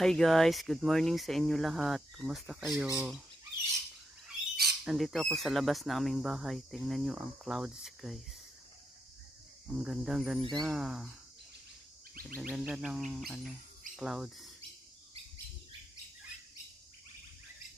Hi guys, good morning sa inyo lahat. Kumusta kayo? Nandito ako sa labas ng aming bahay. Tingnan nyo ang clouds guys. Ang ganda, ang ganda. Ganda, ganda ng ano, clouds.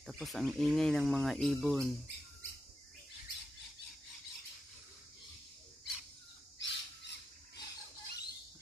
Tapos ang ingay ng mga ibon.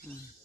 Hmm.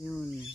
Yun.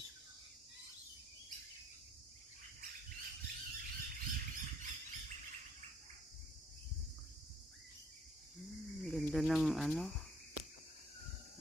Hmm, ganda ng ano.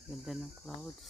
Ganda ng clouds.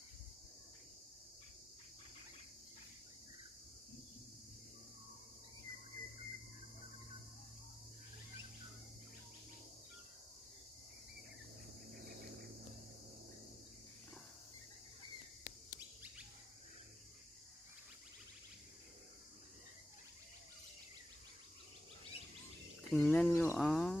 Tingnan nyo ang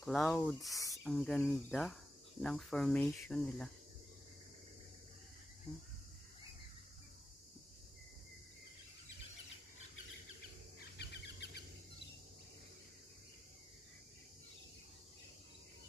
clouds. Ang ganda ng formation nila.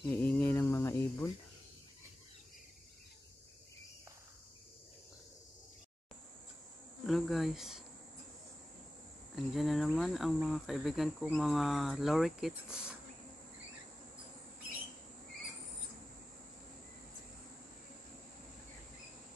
Iingay ng mga ibon. Hello guys. Andiyan na naman ang mga kaibigan kong mga lorikeets.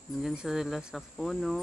Andiyan sila sa puno.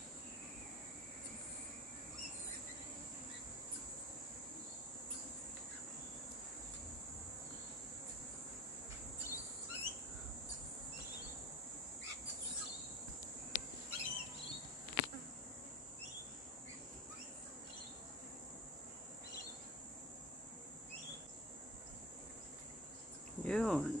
Yun.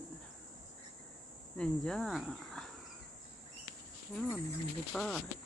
Nandiyan. Yun, lipad.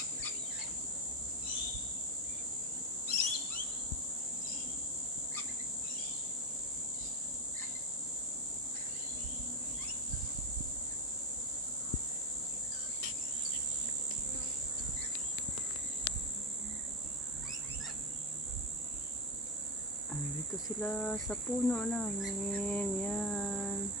Dito sila sa puno namin. Yan.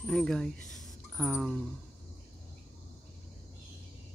Hi guys. Um,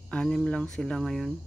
anim lang sila ngayon.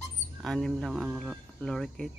Anim lang ang lorikeet.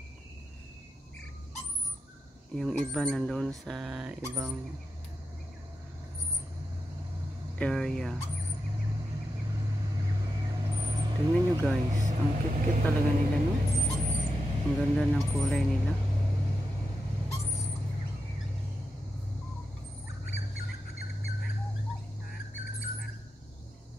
Yung iba nandoon sa ibang area. Tingnan nyo guys. Ang cute-cute talaga nila no. Ang ganda ng kulay nila.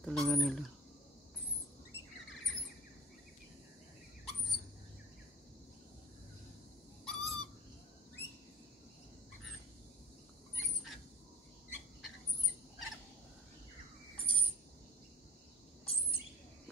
Talaga nila.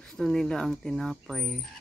Gusto nila ang tinapay.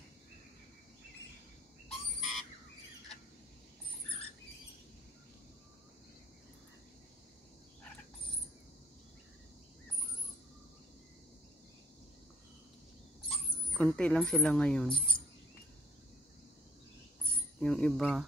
Konti lang sila ngayon. Yung iba,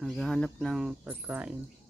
naghahanap ng pagkain.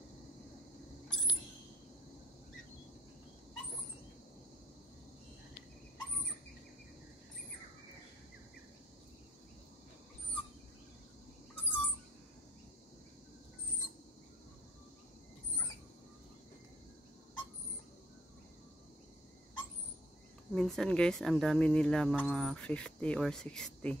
Minsan guys, ang dami nila mga 50 or 60.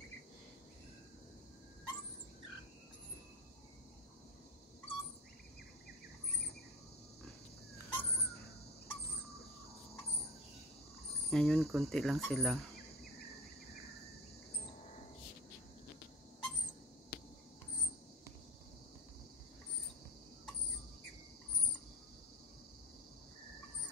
Ngayon, konti lang sila.